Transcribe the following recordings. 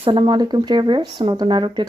আসসালামু আলাইকুম, প্রিয় ভিউয়ার্স নতুন আরও একটি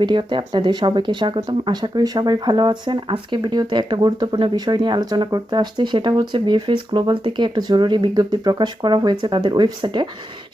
ভিডিওতে আপনাদের সবাইকে স্বাগতম। আশা করি সবাই ভালো আছেন। আজকে ভিডিওতে একটা গুরুত্বপূর্ণ বিষয় নিয়ে আলোচনা করতে আসছি। সেটা হচ্ছে বিএফএস গ্লোবাল থেকে একটা জরুরি বিজ্ঞপ্তি প্রকাশ করা হয়েছে তাদের ওয়েবসাইটে।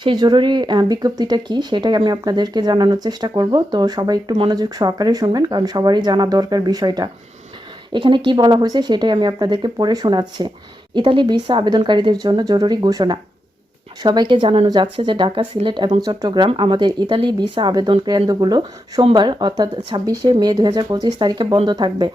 সেই জরুরি বিজ্ঞপ্তিটা কি সেটাই আমি আপনাদেরকে জানানোর চেষ্টা করব। তো সবাই একটু মনোযোগ সহকারে শুনবেন, কারণ সবারই জানা দরকার বিষয়টা। এখানে কি বলা হয়েছে সেটাই আমি আপনাদেরকে পড়ে শোনাচ্ছি। ইতালি ভিসা আবেদনকারীদের জন্য জরুরি ঘোষণা। সবাইকে জানানো যাচ্ছে যে ঢাকা সিলেট এবং চট্টগ্রাম আমাদের ইতালি ভিসা আবেদন কেন্দ্রগুলো সোমবার, অর্থাৎ ছাব্বিশে মে দু হাজার পঁচিশ তারিখে বন্ধ থাকবে।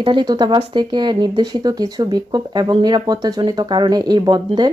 ইতালি দূতাবাস থেকে নির্দেশিত কিছু বিক্ষোভ এবং নিরাপত্তাজনিত কারণে এই বন্ধের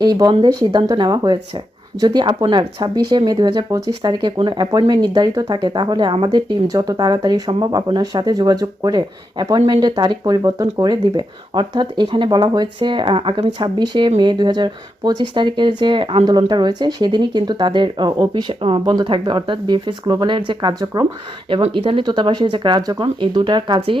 এই বন্ধের সিদ্ধান্ত নেওয়া হয়েছে। যদি আপনার ছাব্বিশে মে দু হাজার পঁচিশ তারিখে কোনো অ্যাপয়েন্টমেন্ট নির্ধারিত থাকে, তাহলে আমাদের টিম যত তাড়াতাড়ি সম্ভব আপনার সাথে যোগাযোগ করে অ্যাপয়েন্টমেন্টের তারিখ পরিবর্তন করে দিবে। অর্থাৎ এখানে বলা হয়েছে আগামী ছাব্বিশে মে দু হাজার পঁচিশ তারিখে যে আন্দোলনটা রয়েছে, সেদিনই কিন্তু তাদের অফিস বন্ধ থাকবে। অর্থাৎ বিএফএস গ্লোবালের যে কার্যক্রম এবং ইতালি দূতাবাসের যে কার্যক্রম, এই দুটার কাজেই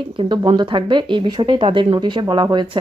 কিন্তু বন্ধ থাকবে। এই বিষয়টাই তাদের নোটিশে বলা হয়েছে।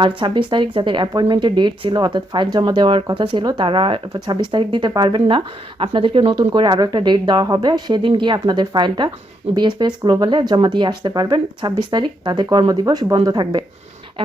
আর ছাব্বিশ তারিখ যাদের অ্যাপয়েন্টমেন্টের ডেট ছিল, অর্থাৎ ফাইল জমা দেওয়ার কথা ছিল, তারা ছাব্বিশ তারিখ দিতে পারবেন না। আপনাদেরকে নতুন করে আরও একটা ডেট দেওয়া হবে। সেদিন গিয়ে আপনাদের ফাইলটা বিএসপিএস গ্লোবালে জমা দিয়ে আসতে পারবেন। ছাব্বিশ তারিখ তাদের কর্মদিবস বন্ধ থাকবে।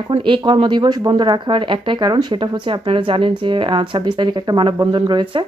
এখন এই কর্মদিবস বন্ধ রাখার একটাই কারণ, সেটা হচ্ছে আপনারা জানেন যে ছাব্বিশ তারিখ একটা মানববন্ধন রয়েছে।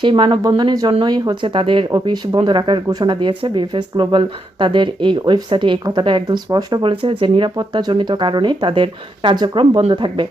সেই মানববন্ধনের জন্যই হচ্ছে তাদের অফিস বন্ধ রাখার ঘোষণা দিয়েছে। বিএফএস গ্লোবাল তাদের এই ওয়েবসাইটে এই কথাটা একদম স্পষ্ট বলেছে যে, নিরাপত্তাজনিত কারণেই তাদের কার্যক্রম বন্ধ থাকবে।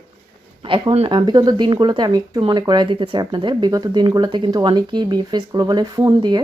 এখন বিগত দিনগুলোতে আমি একটু মনে করাই দিতে চাই আপনাদের। বিগত দিনগুলোতে কিন্তু অনেকেই বিএফএস গ্লোবালে ফোন দিয়ে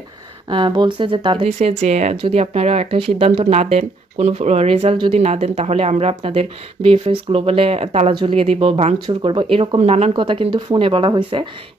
বলছে যে তাদের যে যদি আপনারা একটা সিদ্ধান্ত না দেন কোনো রেজাল্ট যদি না দেন, তাহলে আমরা আপনাদের বিএফএস গ্লোবালে তালা ঝুলিয়ে দিব, ভাঙচুর করব। এরকম নানান কথা কিন্তু ফোনে বলা হয়েছে।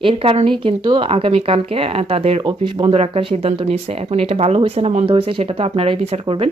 এর কারণেই কিন্তু আগামীকালকে তাদের অফিস বন্ধ রাখার সিদ্ধান্ত নিয়েছে। এখন এটা ভালো হয়েছে না মন্দ হয়েছে, সেটা তো আপনারাই বিচার করবেন।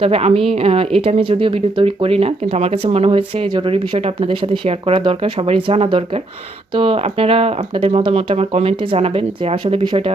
তবে আমি এটা আমি যদিও ভিডিও তৈরি করি না, কিন্তু আমার কাছে মনে হয়েছে এই জরুরি বিষয়টা আপনাদের সাথে শেয়ার করা দরকার, সবারই জানা দরকার। তো আপনারা আপনাদের মতামতটা আমার কমেন্টে জানাবেন যে আসলে বিষয়টা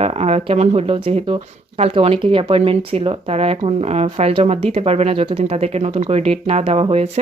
কেমন হলো, যেহেতু কালকে অনেকেরই অ্যাপয়েন্টমেন্ট ছিল, তারা এখন ফাইল জমা দিতে পারবে না যতদিন তাদেরকে নতুন করে ডেট না দেওয়া হয়েছে।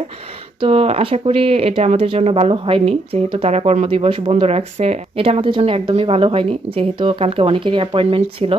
তো আশা করি এটা আমাদের জন্য ভালো হয়নি, যেহেতু তারা কর্মদিবস বন্ধ রাখছে। এটা আমাদের জন্য একদমই ভালো হয়নি, যেহেতু কালকে অনেকেরই অ্যাপয়েন্টমেন্ট ছিল।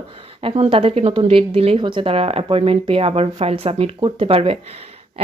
এখন তাদেরকে নতুন ডেট দিলেই হচ্ছে তারা অ্যাপয়েন্টমেন্ট পেয়ে আবার ফাইল সাবমিট করতে পারবে।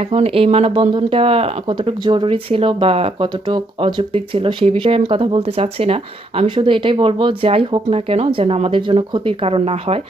এখন এই মানববন্ধনটা কতটুকু জরুরি ছিল বা কতটুকু অযৌক্তিক ছিল সেই বিষয়ে আমি কথা বলতে চাচ্ছি না। আমি শুধু এটাই বলব, যাই হোক না কেন, যেন আমাদের জন্য ক্ষতির কারণ না হয়।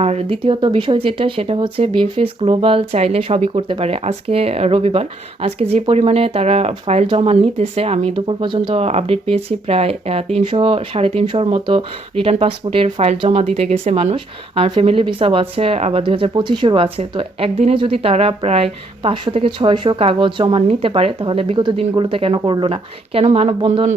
আর দ্বিতীয়ত বিষয় যেটা, সেটা হচ্ছে বিএফএস গ্লোবাল চাইলে সবই করতে পারে। আজকে রবিবার, আজকে যে পরিমাণে তারা ফাইল জমা নিতেছে, আমি দুপুর পর্যন্ত আপডেট পেয়েছি প্রায় তিনশো, সাড়ে তিনশোর মতো রিটার্ন পাসপোর্টের ফাইল জমা দিতে গেছে মানুষ। আর ফ্যামিলি ভিসাও আছে, আবার দু হাজার পঁচিশেরও আছে। তো একদিনে যদি তারা প্রায় পাঁচশো থেকে ছয়শো কাগজ জমা নিতে পারে, তাহলে বিগত দিনগুলোতে কেন করল না? কেন মানববন্ধন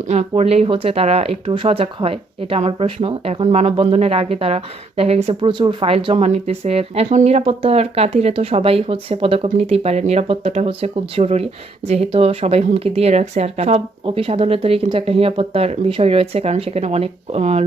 করলেই হচ্ছে তারা একটু সজাগ হয়? এটা আমার প্রশ্ন। এখন মানববন্ধনের আগে তারা দেখা গেছে প্রচুর ফাইল জমা নিতেছে। এখন নিরাপত্তার কাতিরে তো সবাই হচ্ছে পদক্ষেপ নিতেই পারে। নিরাপত্তাটা হচ্ছে খুব জরুরি, যেহেতু সবাই হুমকি দিয়ে রাখছে আর সব অফিস আদালতেরই কিন্তু একটা নিরাপত্তার বিষয় রয়েছে, কারণ সেখানে অনেক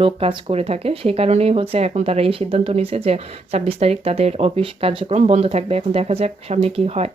লোক কাজ করে থাকে। সেই কারণেই হচ্ছে এখন তারা এই সিদ্ধান্ত নিয়েছে যে ছাব্বিশ তারিখ তাদের অফিস কার্যক্রম বন্ধ থাকবে। এখন দেখা যাক সামনে কি হয়।